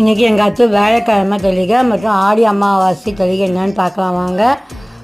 இன்றைக்கி எங்கள் அத்து வேலைக்கிழமை தொழிக மற்றும் ஆடி அமாவாசை தொழிகை என்னன்னு பார்க்கலாம் வாங்க.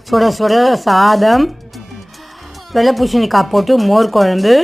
சுட சுட சாதம் வெள்ளை பூசணிக்காய் போட்டு மோர் குழம்பு.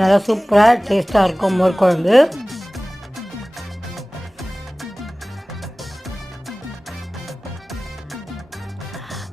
நல்லா சூப்பராக டேஸ்ட்டாக இருக்கும் மோர் குழம்பு.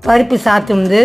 பருப்பு சாத்துந்து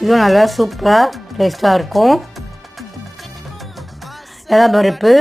இதுவும் நல்லா சூப்பராக டேஸ்ட்டாக இருக்கும். இலை பருப்பு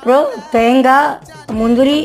அப்புறம் தேங்காய் முந்திரி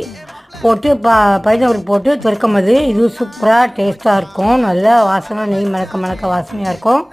போட்டு ப பைத்தம்பருப்பு போட்டு துறக்கும்போது இது சூப்பராக டேஸ்ட்டாக இருக்கும். நல்லா வாசனை நெய் மணக்க மணக்க வாசனையாக இருக்கும்.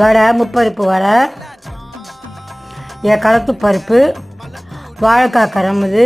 வடை முப்பருப்பு வடை என் களத்து பருப்பு வாழைக்காய் கரம்புது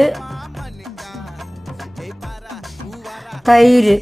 தயிர்.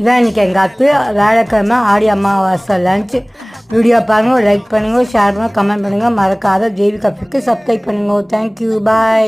இதான் இன்றைக்கி எங்கள் அத்து. வேலைக்கிழமை ஆடி அம்மாவாசை லஞ்சு வீடியோ பாருங்கள் லைக் பண்ணுங்கள் ஷேர் பண்ணுங்கள் கமெண்ட் பண்ணுங்கள் மறக்காத ஜெய்வி கஃபிக்கு சப்ஸ்கிரைப் பண்ணுங்கள் தேங்க்யூ பாய்